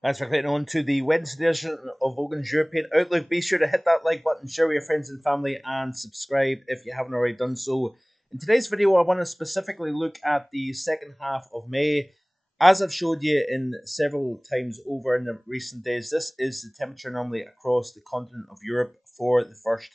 Thanks for clicking on to the Wednesday edition of Vogan's European Outlook. Be sure to hit that like button, share with your friends and family, and subscribe if you haven't already done so. In today's video, I want to specifically look at the second half of May. As I've showed you in several times over in the recent days, this is the temperature anomaly across the continent of Europe for the first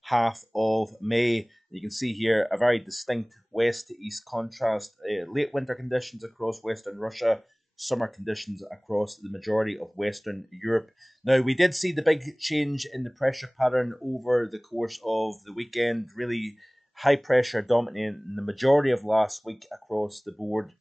half of May. You can see here a very distinct west to east contrast, uh, late winter conditions across western Russia summer conditions across the majority of Western Europe. Now, we did see the big change in the pressure pattern over the course of the weekend, really high pressure dominating the majority of last week across the board.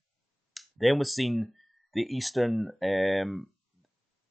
Then we've seen the eastern, um,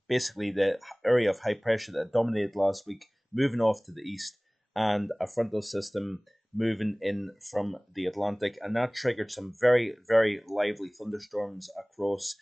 basically the area of high pressure that dominated last week, moving off to the east, and a frontal system moving in from the Atlantic, and that triggered some very, very lively thunderstorms across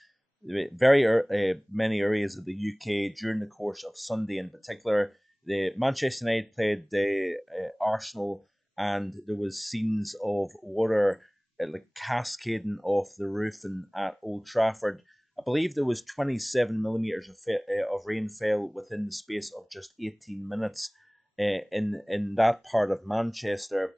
very uh, many areas of the UK during the course of Sunday in particular. The Manchester United played the uh, Arsenal, and there was scenes of water uh, like cascading off the roof and at Old Trafford. I believe there was 27 millimeters of, uh, of rain fell within the space of just 18 minutes uh, in in that part of Manchester.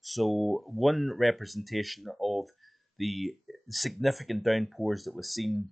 So one representation of the significant downpours that was seen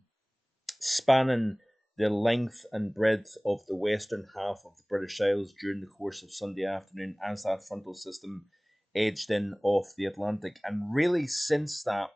spanning the length and breadth of the western half of the British Isles during the course of Sunday afternoon as that frontal system edged in off the Atlantic. And really, since that,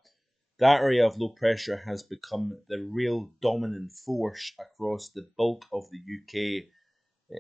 that area of low pressure has become the real dominant force across the bulk of the UK.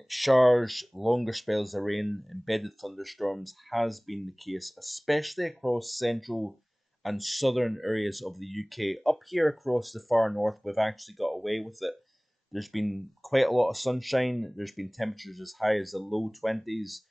Showers, longer spells of rain, embedded thunderstorms has been the case, especially across central and southern areas of the UK. Up here across the far north, we've actually got away with it. There's been quite a lot of sunshine. There's been temperatures as high as the low 20s,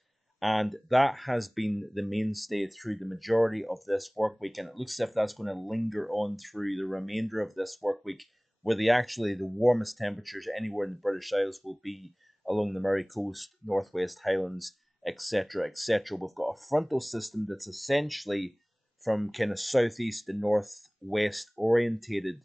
and that has been the mainstay through the majority of this work week. And it looks as if that's going to linger on through the remainder of this work week, where the actually the warmest temperatures anywhere in the British Isles will be along the Moray Coast, Northwest Highlands, etc., etc. We've got a frontal system that's essentially from kind of southeast to northwest orientated.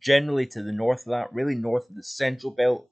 Generally to the north of that, really north of the central belt,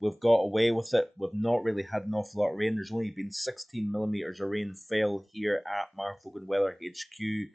we've got away with it. We've not really had an awful lot of rain. There's only been 16 millimeters of rain fell here at Mark Vogan Weather HQ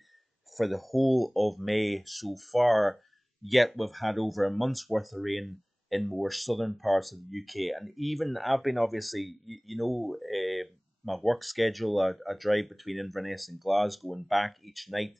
for the whole of May so far. Yet we've had over a month's worth of rain in more southern parts of the UK. And even I've been obviously, you, you know, uh, my work schedule, I, I drive between Inverness and Glasgow and back each night,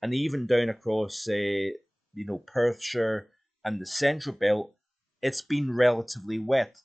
and even down across, uh, you know, Perthshire and the Central Belt, it's been relatively wet.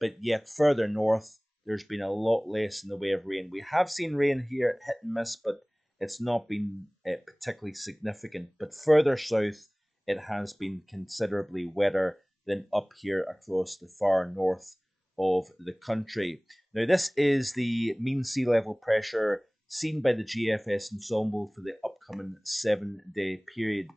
But yet further north, there's been a lot less in the way of rain. We have seen rain here, hit and miss, but it's not been uh, particularly significant. But further south, it has been considerably wetter than up here across the far north of the country. Now, this is the mean sea level pressure seen by the GFS ensemble for the upcoming seven day period.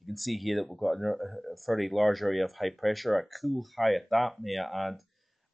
You can see here that we've got a fairly large area of high pressure, a cool high at that, may I add,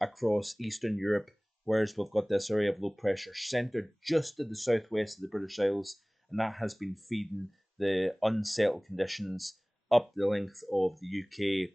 across Eastern Europe, whereas we've got this area of low pressure centered just to the southwest of the British Isles, and that has been feeding the unsettled conditions up the length of the UK,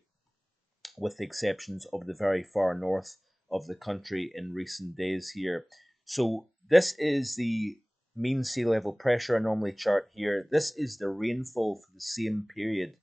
with the exceptions of the very far north of the country in recent days here. So this is the mean sea level pressure anomaly chart here. This is the rainfall for the same period,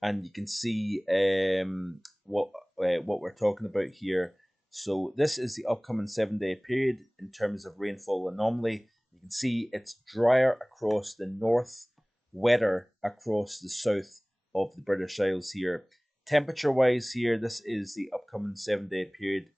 and you can see um, what uh, what we're talking about here. So this is the upcoming seven day period in terms of rainfall anomaly. You can see it's drier across the north, wetter across the south of the British Isles here. Temperature wise here, this is the upcoming seven day period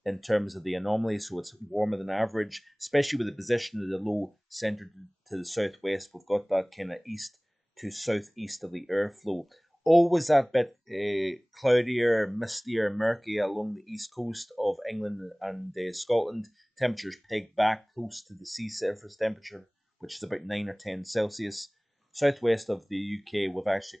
in terms of the anomaly, so it's warmer than average, especially with the position of the low centered to the southwest. We've got that kind of east to southeasterly airflow. Always that bit uh, cloudier, mistier, murky along the east coast of England and uh, Scotland. Temperatures pegged back close to the sea surface temperature, which is about 9 or 10 Celsius. Southwest of the UK, we've actually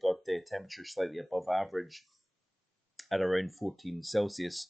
got the uh, temperatures slightly above average at around 14 Celsius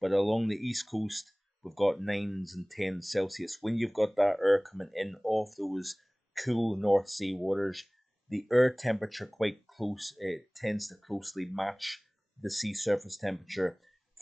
but along the east coast we've got nines and tens Celsius. When you've got that air coming in off those cool North Sea waters, the air temperature quite close it tends to closely match the sea surface temperature.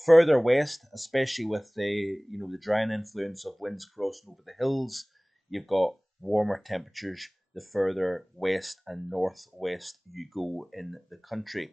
Further west, especially with the you know the drying influence of winds crossing over the hills, you've got warmer temperatures the further west and northwest you go in the country.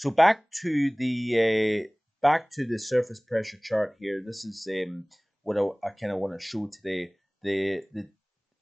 So back to the uh, back to the surface pressure chart here. This is um, what I, I kind of want to show today. The the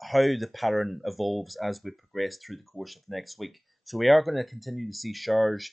how the pattern evolves as we progress through the course of next week. So we are going to continue to see showers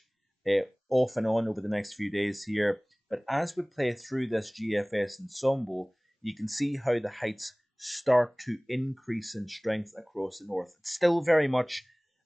uh, off and on over the next few days here. But as we play through this GFS ensemble, you can see how the heights start to increase in strength across the north. It's still very much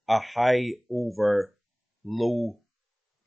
a high over low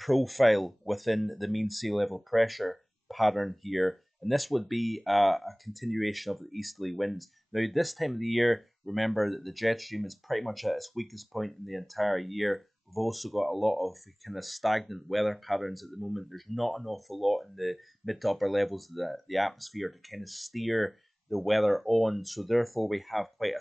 profile within the mean sea level pressure pattern here. And this would be a, a, continuation of the easterly winds. Now, this time of the year, remember that the jet stream is pretty much at its weakest point in the entire year. We've also got a lot of kind of stagnant weather patterns at the moment. There's not an awful lot in the mid to upper levels of the, the atmosphere to kind of steer the weather on. So therefore, we have quite a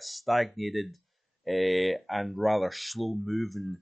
stagnated uh, and rather slow moving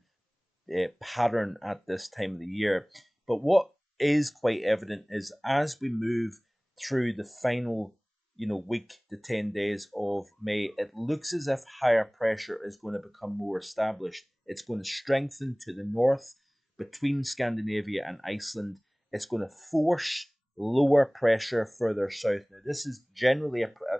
uh, pattern at this time of the year. But what is quite evident is as we move through the final you know week to 10 days of May it looks as if higher pressure is going to become more established it's going to strengthen to the north between Scandinavia and Iceland it's going to force lower pressure further south. Now, this is generally a, a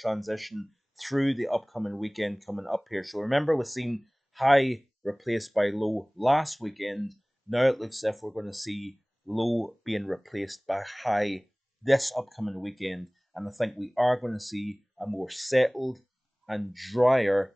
transition through the upcoming weekend coming up here. So remember, we've seen high replaced by low last weekend. Now it looks as if we're going to see low being replaced by high this upcoming weekend. And I think we are going to see a more settled and drier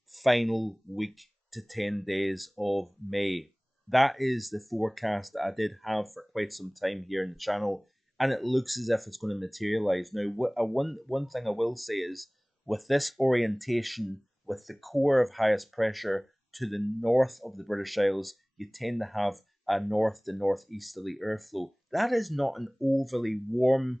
final week to 10 days of May. That is the forecast that I did have for quite some time here in the channel and it looks as if it's going to materialize. Now, uh, one one thing I will say is with this orientation, with the core of highest pressure to the north of the British Isles, you tend to have a north to northeasterly airflow. That is not an overly warm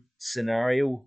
scenario.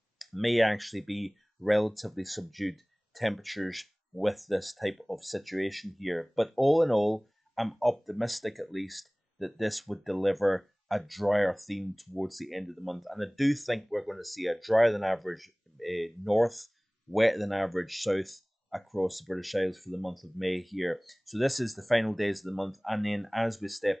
May actually be relatively subdued temperatures with this type of situation here. But all in all, I'm optimistic at least that this would deliver a drier theme towards the end of the month. And I do think we're going to see a drier than average uh, north, wetter than average south across the British Isles for the month of May here. So this is the final days of the month. And then as we step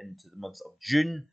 into the month of June,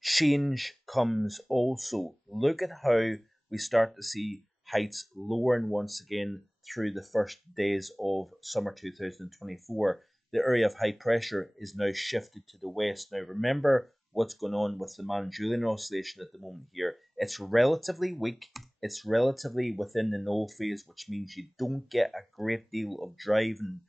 change comes also. Look at how we start to see heights lowering once again through the first days of summer 2024. The area of high pressure is now shifted to the west. Now remember what's going on with the Madden-Julian oscillation at the moment here. It's relatively weak. It's relatively within the null phase, which means you don't get a great deal of driving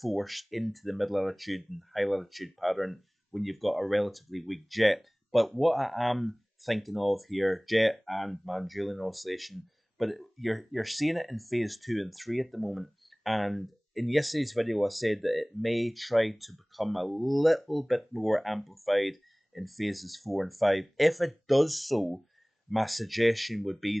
force into the mid latitude and high latitude pattern when you've got a relatively weak jet. But what I am thinking of here, jet and Madden-Julian oscillation, but you're you're seeing it in phase two and three at the moment. And in yesterday's video, I said that it may try to become a little bit more amplified in phases four and five. If it does so, my suggestion would be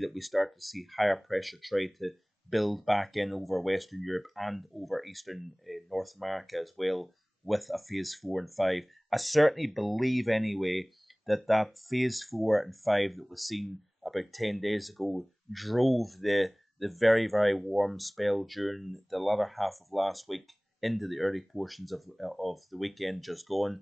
that we start to see higher pressure try to build back in over Western Europe and over Eastern uh, North America as well with a phase four and five. I certainly believe anyway that that phase four and five that was seen about 10 days ago drove the the very very warm spell during the latter half of last week into the early portions of, of the weekend just gone,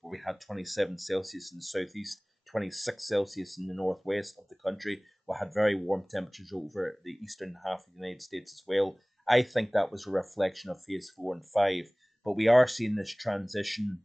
where we had 27 Celsius in the southeast, 26 Celsius in the northwest of the country. We had very warm temperatures over the eastern half of the United States as well. I think that was a reflection of phase four and five, but we are seeing this transition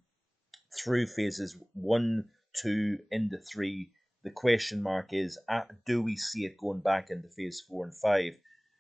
through phases one, two, into three. The question mark is, uh, do we see it going back into phase four and five?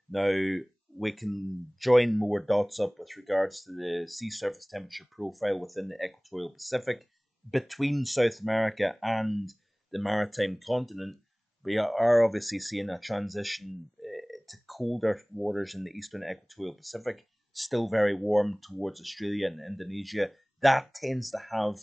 Now, we can join more dots up with regards to the sea surface temperature profile within the equatorial Pacific between South America and the maritime continent. We are obviously seeing a transition uh, to colder waters in the eastern equatorial Pacific, still very warm towards Australia and Indonesia. That tends to have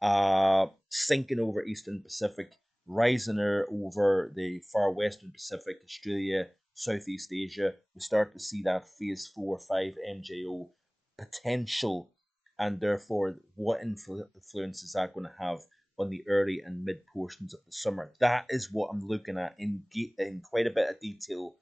uh, sinking over eastern Pacific, rising over the far western Pacific, Australia, Southeast Asia, we start to see that phase four, five MJO potential, and therefore, what influ- influence is that going to have on the early and mid portions of the summer. That is what I'm looking at in in quite a bit of detail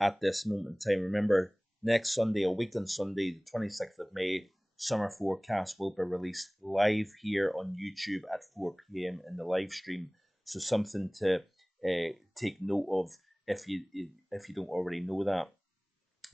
at this moment in time. Remember, next Sunday, a week on Sunday, the 26th of May, summer forecast will be released live here on YouTube at 4 p.m. in the live stream. So something to uh, take note of if you if you don't already know that.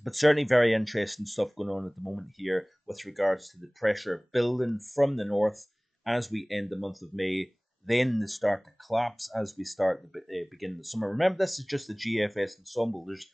But certainly very interesting stuff going on at the moment here with regards to the pressure building from the north as we end the month of May. Then they start to collapse as we start the uh, beginning of the summer. Remember, this is just the GFS ensemble. There's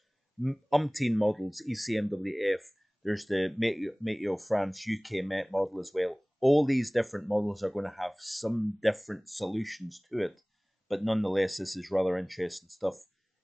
umpteen models, ECMWF. There's the Meteo France UK Met model as well. All these different models are going to have some different solutions to it, but nonetheless, this is rather interesting stuff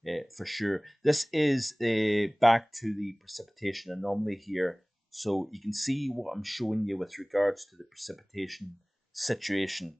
uh, for sure. This is uh, back to the precipitation anomaly here. So you can see what I'm showing you with regards to the precipitation situation.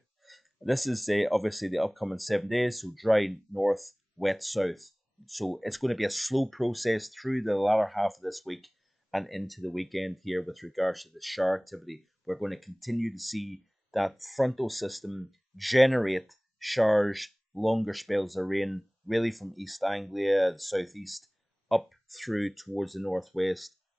this is uh, obviously the upcoming seven days, so dry north, wet south. So it's going to be a slow process through the latter half of this week and into the weekend here with regards to the shower activity. We're going to continue to see that frontal system generate showers, longer spells of rain really from East Anglia, the southeast, up through towards the northwest,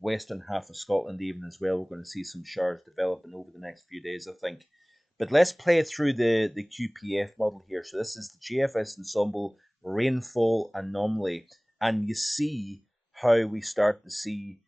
western half of Scotland, even as well. We're going to see some showers developing over the next few days, I think. But let's play through the, the QPF model here. So this is the GFS ensemble rainfall anomaly, and you see how we start to see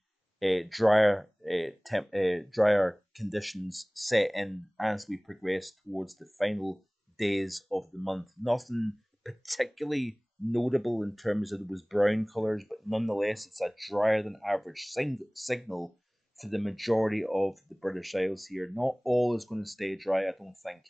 uh, drier uh, temp, uh, drier conditions set in as we progress towards the final days of the month. Nothing particularly notable in terms of those brown colours, but nonetheless, it's a drier than average sing- signal for the majority of the British Isles here. Not all is going to stay dry, I don't think,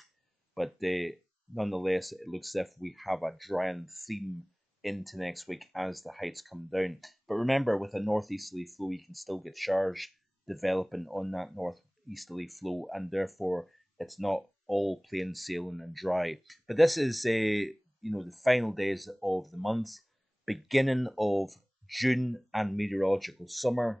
but uh, nonetheless, it looks as if we have a drying theme into next week as the heights come down. But remember, with a northeasterly flow, you can still get showers developing on that northeasterly flow, and therefore it's not all plain sailing and dry. But this is a you know the final days of the month, beginning of June and meteorological summer.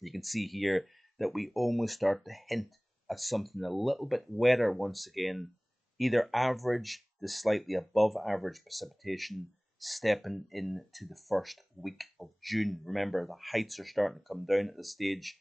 You can see here that we almost start to hint at something a little bit wetter once again, either average to slightly above average precipitation stepping into the first week of June. Remember, the heights are starting to come down at this stage,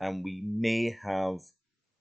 and we may have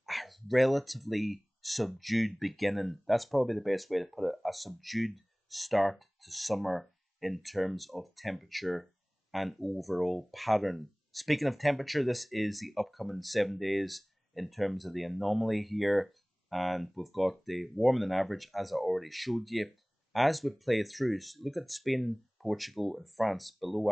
a relatively subdued beginning. That's probably the best way to put it. A subdued start to summer in terms of temperature and overall pattern. Speaking of temperature, this is the upcoming seven days in terms of the anomaly here. And we've got the warmer than average, as I already showed you. As we play through, look at Spain, Portugal, and France below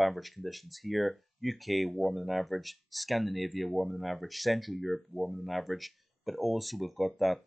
average conditions here. UK warmer than average, Scandinavia warmer than average, Central Europe warmer than average, but also we've got that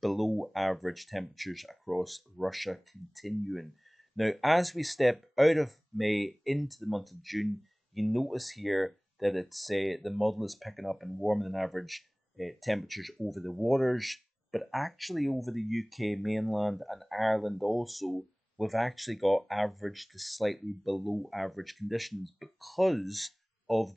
below average temperatures across Russia continuing. Now, as we step out of May into the month of June, you notice here that it's uh, the model is picking up and warmer than average uh, temperatures over the waters, but actually over the UK mainland and Ireland also, we've actually got average to slightly below average conditions because of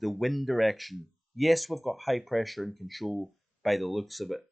the wind direction. Yes, we've got high pressure and control by the looks of it,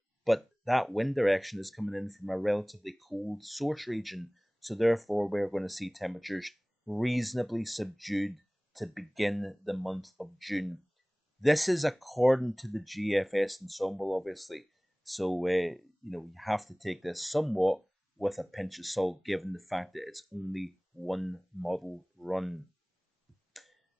that wind direction is coming in from a relatively cold source region, so therefore we're going to see temperatures reasonably subdued to begin the month of June. This is according to the GFS ensemble, obviously. So uh, you know you have to take this somewhat with a pinch of salt, given the fact that it's only one model run.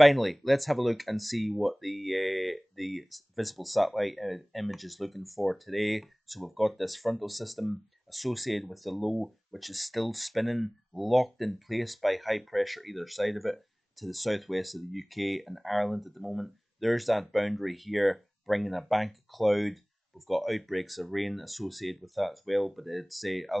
Finally, let's have a look and see what the uh, the visible satellite uh, image is looking for today. So we've got this frontal system associated with the low, which is still spinning, locked in place by high pressure either side of it to the southwest of the UK and Ireland at the moment. There's that boundary here, bringing a bank of cloud. We've got outbreaks of rain associated with that as well, but it's a, a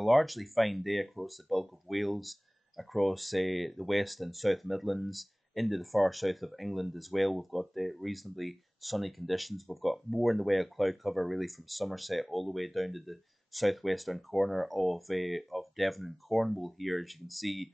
largely fine day across the bulk of Wales, across uh, the West and South Midlands into the far south of England as well. We've got the reasonably sunny conditions. We've got more in the way of cloud cover, really from Somerset all the way down to the southwestern corner of uh, of Devon and Cornwall. Here, as you can see,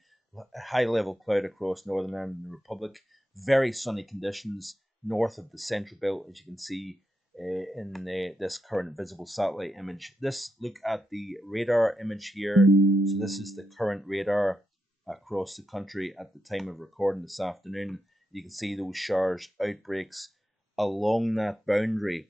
high level cloud across Northern Ireland and the Republic. Very sunny conditions north of the central belt, as you can see. uh, in uh, this current visible satellite image. This look at the radar image here. So this is the current radar across the country at the time of recording this afternoon. You can see those showers outbreaks along that boundary.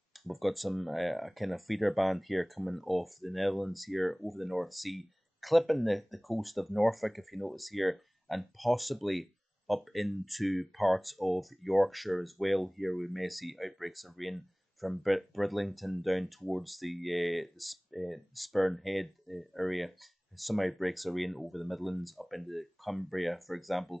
We've got some uh, kind of feeder band here coming off the Netherlands here over the North Sea, clipping the, the coast of Norfolk, if you notice here, and possibly up into parts of Yorkshire as well. Here we may see outbreaks of rain from Bridlington down towards the, uh, the uh, Spurn Head uh, area. Some breaks rain over the Midlands, up into Cumbria, for example,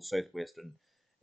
southwestern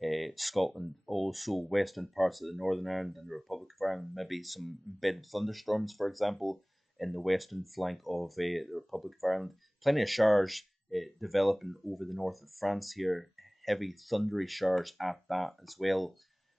uh, Scotland, also western parts of the Northern Ireland and the Republic of Ireland. Maybe some embedded thunderstorms, for example, in the western flank of uh, the Republic of Ireland. Plenty of showers uh, developing over the north of France here heavy thundery showers at that as well.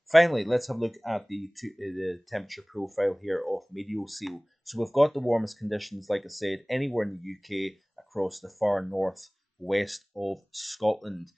Finally, let's have a look at the, uh, the temperature profile here of Meteociel. So we've got the warmest conditions, like I said, anywhere in the UK across the far north west of Scotland.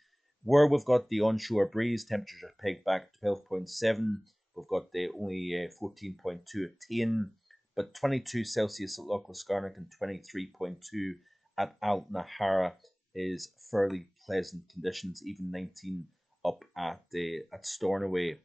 Where we've got the onshore breeze, temperatures are pegged back to 12.7. We've got the only uh, 14.2 at Tain, but 22 Celsius at Loch Glascarnoch and 23.2 at Altnaharra is fairly pleasant conditions, even 19 up at the at Stornoway.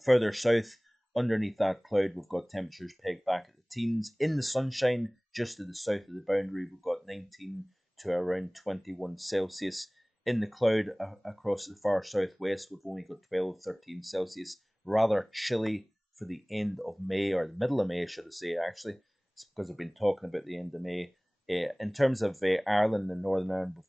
Further south, underneath that cloud, we've got temperatures pegged back at the teens. In the sunshine, just to the south of the boundary, we've got 19 to around 21 Celsius. In the cloud uh, across the far southwest, we've only got 12, 13 Celsius. Rather chilly for the end of May, or the middle of May, should I say, actually. It's because I've been talking about the end of May. Uh, in terms of uh, Ireland and Northern Ireland, we've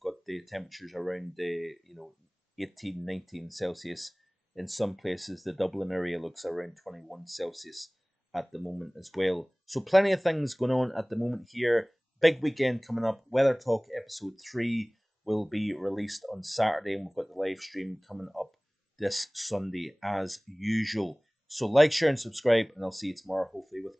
got the temperatures around the you know 18, 19 Celsius. In some places, the Dublin area looks around 21 Celsius at the moment as well. So plenty of things going on at the moment here. Big weekend coming up. Weather Talk episode three will be released on Saturday, and we've got the live stream coming up this Sunday as usual. So like, share, and subscribe, and I'll see you tomorrow, hopefully with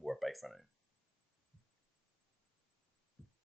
more. Bye for now.